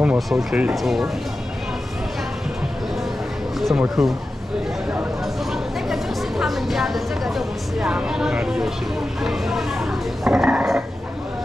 我没说可以做，这么酷。那个就是他们家的，这个就不是啊。哪里有写？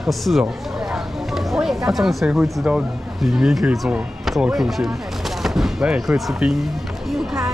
哦，是哦。那、刚刚这样谁会知道里面可以做这么酷炫？来也可以吃冰，又开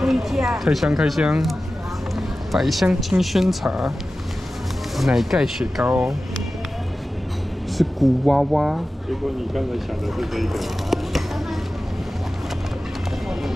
回家。开箱开箱，百香金萱茶，奶盖雪糕，是古娃娃。结果你刚才想的是这个。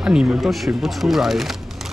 啊，你们都选不出来，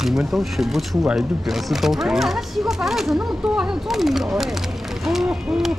你们都选不出来，就表示都可以。啊，它西瓜白菜怎么那么多啊？还有棕榈油哎，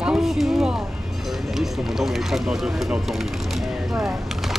好虚哦。你什么都没看到就看到中医。对，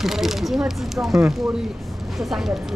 我的眼睛会自动过滤这三个字。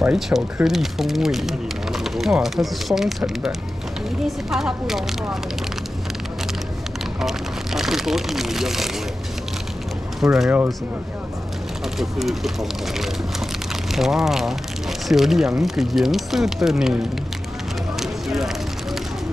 白巧克力风味，你拿那么多，哇，它是双层的，你一定是怕它不融化的。它它是一样口味，不然要什么？它不是不同口味。哇，是有两个颜色的呢。是啊，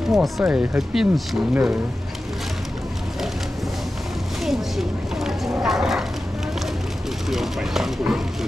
哇塞，还变形了。变形金刚。就是有百香果是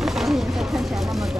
为什么颜色看起来那么的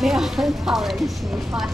没有很讨人喜欢？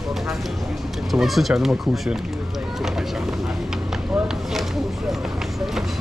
怎么吃起来那么酷炫？我说酷炫，所以是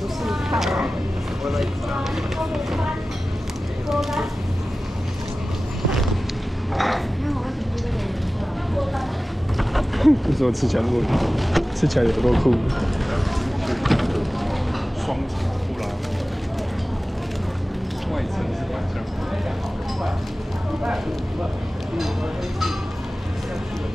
不是看我的意思？为什么吃起来那么吃起来有多酷？双层布拉米，外层是百香果，然你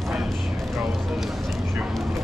自己雪糕是金萱乌龙，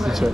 吃起来，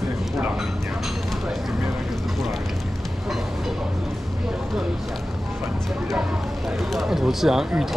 是布朗尼啊，里面那，怎么吃起来像芋头？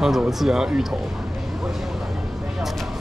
那怎么吃起来像芋头？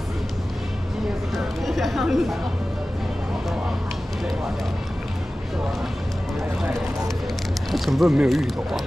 它 成分没有芋头啊。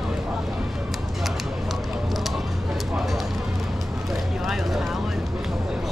有啊，有茶味，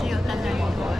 是有淡淡芋头味。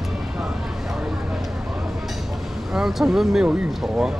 啊，成分没有芋头啊。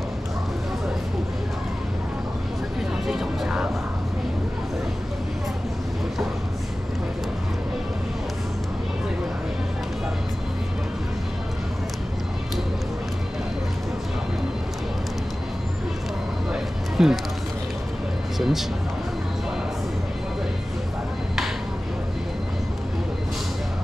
嗯，神奇。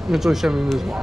那最下面是什么？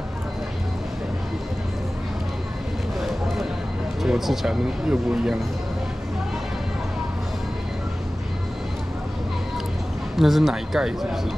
怎么吃起来又不一样？那是奶盖是不是？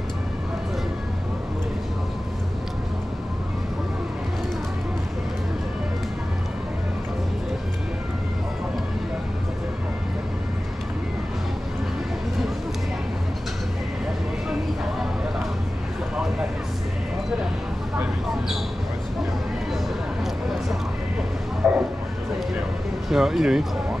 要一人一口啊。